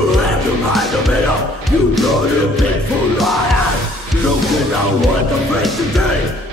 to mind the middle You bloody painful liar Looking at what the face today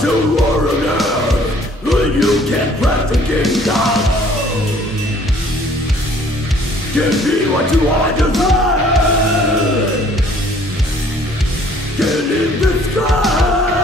To war again, but you can't crack the kingdom. Give me what you want to. Get in the sky.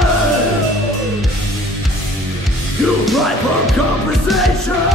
You cry for conversation.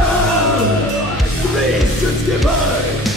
Please just give us.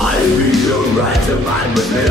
I mean you right to mind with me.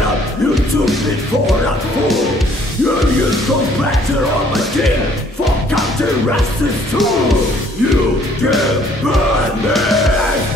You took me for a fool. You used compactor on my skin for counter racist tool. You can burn me.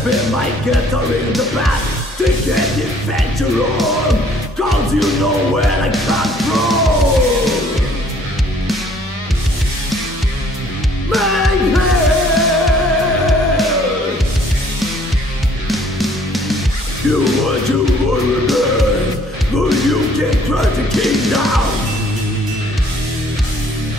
Spin my guitar in the back. And defend your own. Cause you know where I come from. You want to war again, but you can't try to keep down.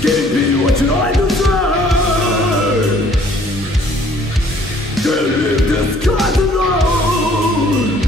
Give me what I deserve. Get in this kind alone.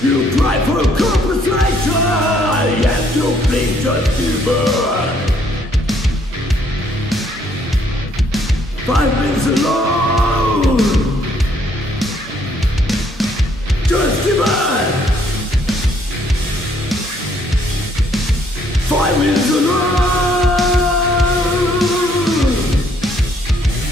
You cry for compensation. I have to please just give. Five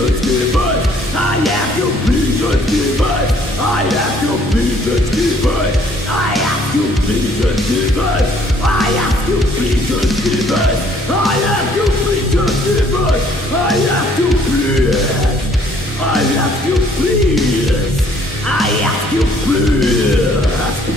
I ask you please. I ask you please. I give us. I give us. I give us. I ask you please. I ask you please. I ask you please.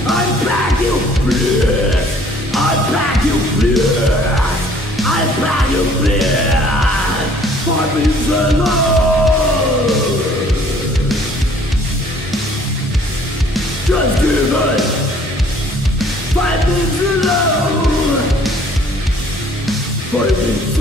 I beg you please.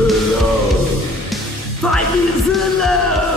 alone. Fight me alone.